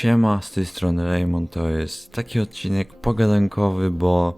Siema, z tej strony Raymond, to jest taki odcinek pogadankowy, bo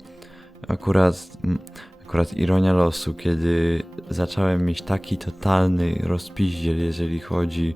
akurat, mm, akurat ironia losu, kiedy zacząłem mieć taki totalny rozpiździel, jeżeli chodzi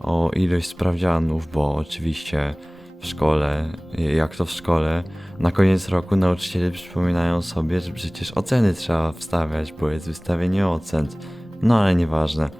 o ilość sprawdzianów, bo oczywiście w szkole, jak to w szkole, na koniec roku nauczyciele przypominają sobie, że przecież oceny trzeba wstawiać, bo jest wystawienie ocen. No ale nieważne.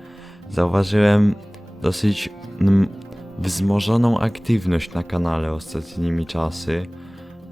Zauważyłem dosyć mm, wzmożoną aktywność na kanale ostatnimi czasy,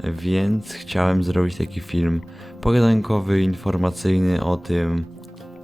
więc chciałem zrobić taki film pogadankowy, informacyjny o tym,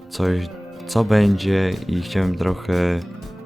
coś, co będzie i chciałem trochę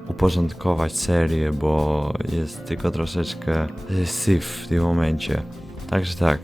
uporządkować serię, bo jest tylko troszeczkę y, syf w tym momencie. Także tak,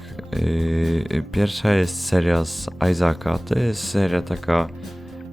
yy, pierwsza jest seria z Isaaca. To jest seria taka.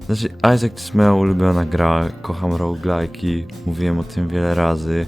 Znaczy, Isaac to jest moja ulubiona gra. Kocham roguelike'i, mówiłem o tym wiele razy,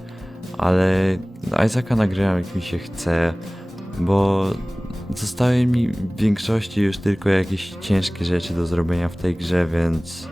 ale Isaaca nagrywam jak mi się chce, bo zostały mi w większości już tylko jakieś ciężkie rzeczy do zrobienia w tej grze, więc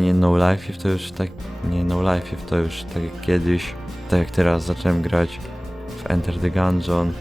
nie No Life to już tak. Nie No Life to już tak jak kiedyś, tak jak teraz zacząłem grać w Enter the Gungeon.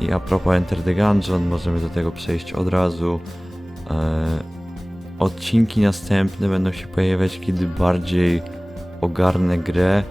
I a propos Enter the Gungeon, możemy do tego przejść od razu. E, odcinki następne będą się pojawiać, kiedy bardziej ogarnę grę,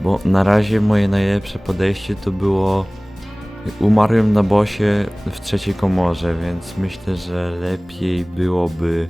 bo na razie moje najlepsze podejście to było umarłem na bosie w trzeciej komorze, więc myślę, że lepiej byłoby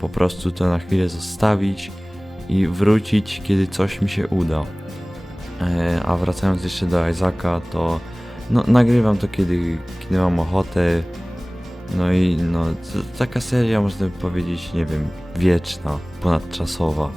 po prostu to na chwilę zostawić i wrócić, kiedy coś mi się uda. E, a wracając jeszcze do Isaaca, to no, nagrywam to kiedy, kiedy mam ochotę. No i no, taka seria można by powiedzieć, nie wiem, wieczna, ponadczasowa.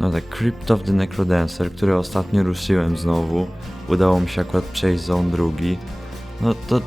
No tak, Crypt of the Necrodancer, który ostatnio ruszyłem znowu. Udało mi się akurat przejść zone drugi. No to,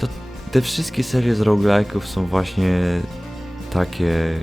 to te wszystkie serie z roguelike'ów są właśnie takie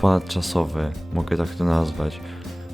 ponadczasowe, mogę tak to nazwać.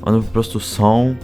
One po prostu są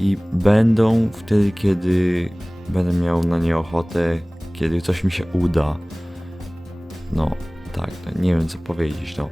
i będą wtedy, kiedy będę miał na nie ochotę, kiedy coś mi się uda. No, tak, nie wiem co powiedzieć, no.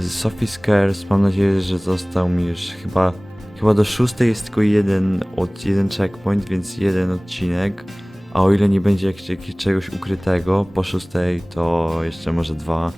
Sophie Scares, mam nadzieję, że został mi już chyba, chyba do szóstej jest tylko jeden, od, jeden checkpoint, więc jeden odcinek. A o ile nie będzie jak, jak, czegoś ukrytego, po szóstej to jeszcze może dwa,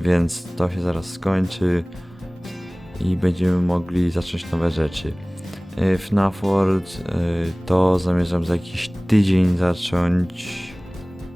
więc to się zaraz skończy i będziemy mogli zacząć nowe rzeczy. E, FNAF World e, to zamierzam za jakiś tydzień zacząć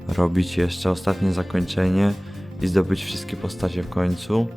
robić jeszcze ostatnie zakończenie i zdobyć wszystkie postacie w końcu.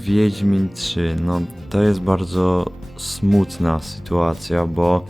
Wiedźmin 3, no to jest bardzo smutna sytuacja, bo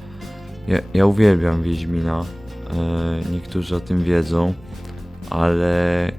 ja, ja uwielbiam Wiedźmina, niektórzy o tym wiedzą, ale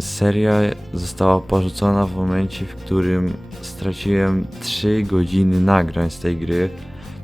seria została porzucona w momencie, w którym straciłem 3 godziny nagrań z tej gry.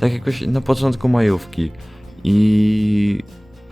Tak jakoś na początku majówki. I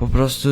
po prostu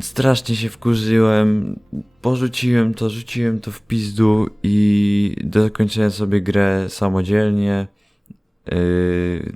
strasznie się wkurzyłem. Porzuciłem to, rzuciłem to w pizdu i dokończyłem sobie grę samodzielnie. Yy,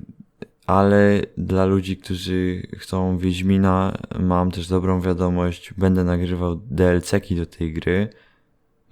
ale dla ludzi, którzy chcą Wiedźmina, mam też dobrą wiadomość. Będę nagrywał DLC-ki do tej gry,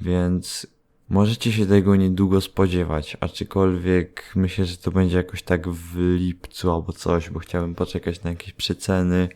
więc Możecie się tego niedługo spodziewać, aczkolwiek myślę, że to będzie jakoś tak w lipcu albo coś, bo chciałbym poczekać na jakieś przeceny,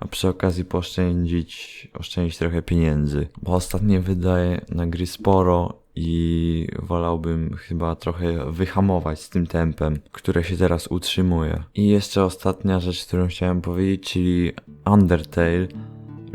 a przy okazji pooszczędzić, oszczędzić trochę pieniędzy. Bo ostatnio wydaję na gry sporo i wolałbym chyba trochę wyhamować z tym tempem, które się teraz utrzymuje. I jeszcze ostatnia rzecz, którą chciałem powiedzieć, czyli Undertale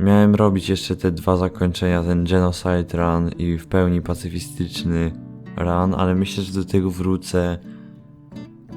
Miałem robić jeszcze te dwa zakończenia, ten Genocide Run i w pełni pacyfistyczny run, ale myślę, że do tego wrócę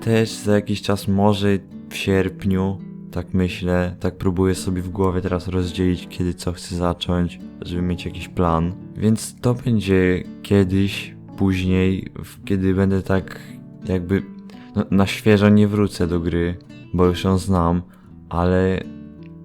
też za jakiś czas, może w sierpniu, tak myślę, tak próbuję sobie w głowie teraz rozdzielić, kiedy co chcę zacząć, żeby mieć jakiś plan. Więc to będzie kiedyś, później, kiedy będę tak jakby no, na świeżo nie wrócę do gry, bo już ją znam, ale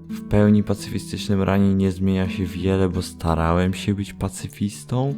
w pełni pacyfistycznym ranie nie zmienia się wiele, bo starałem się być pacyfistą,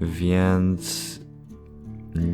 więc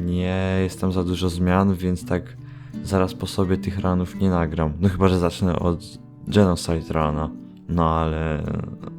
nie jest tam za dużo zmian, więc tak zaraz po sobie tych ranów nie nagram. No chyba, że zacznę od Genocide Rana. No ale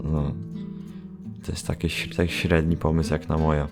no, to jest taki, taki średni pomysł jak na moja.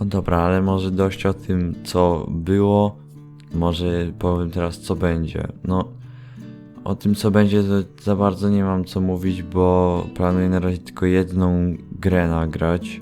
No dobra, ale może dość o tym, co było. Może powiem teraz, co będzie. No, O tym co będzie to za bardzo nie mam co mówić, bo planuję na razie tylko jedną grę nagrać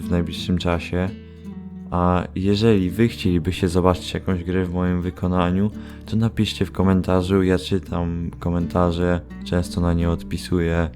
w najbliższym czasie. A jeżeli wy chcielibyście zobaczyć jakąś grę w moim wykonaniu, to napiszcie w komentarzu. Ja czytam komentarze, często na nie odpisuję,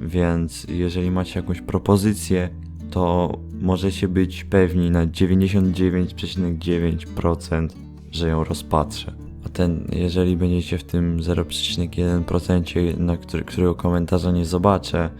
więc jeżeli macie jakąś propozycję, to możecie być pewni na 99,9%, że ją rozpatrzę. A ten, jeżeli będziecie w tym 0,1%, na który, którego komentarza nie zobaczę,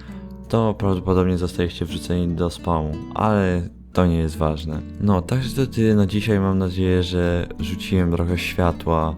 to prawdopodobnie zostajecie wrzuceni do spamu, ale to nie jest ważne. No, także to tyle na dzisiaj. Mam nadzieję, że rzuciłem trochę światła.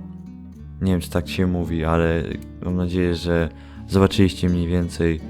Nie wiem, czy tak się mówi, ale mam nadzieję, że zobaczyliście mniej więcej,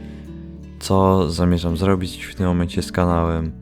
co zamierzam zrobić w tym momencie z kanałem.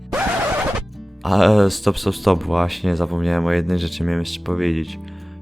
Ale stop, stop, stop, właśnie zapomniałem o jednej rzeczy, miałem jeszcze powiedzieć.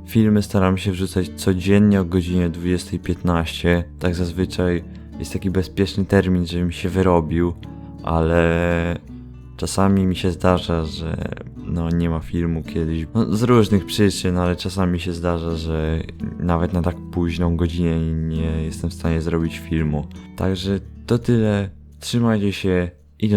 Filmy staram się wrzucać codziennie o godzinie 20.15. Tak zazwyczaj jest taki bezpieczny termin, żebym się wyrobił, ale czasami mi się zdarza, że no nie ma filmu kiedyś. No, z różnych przyczyn, ale czasami się zdarza, że nawet na tak późną godzinę nie jestem w stanie zrobić filmu. Także to tyle. Trzymajcie się i do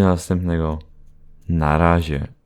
następnego. Na razie.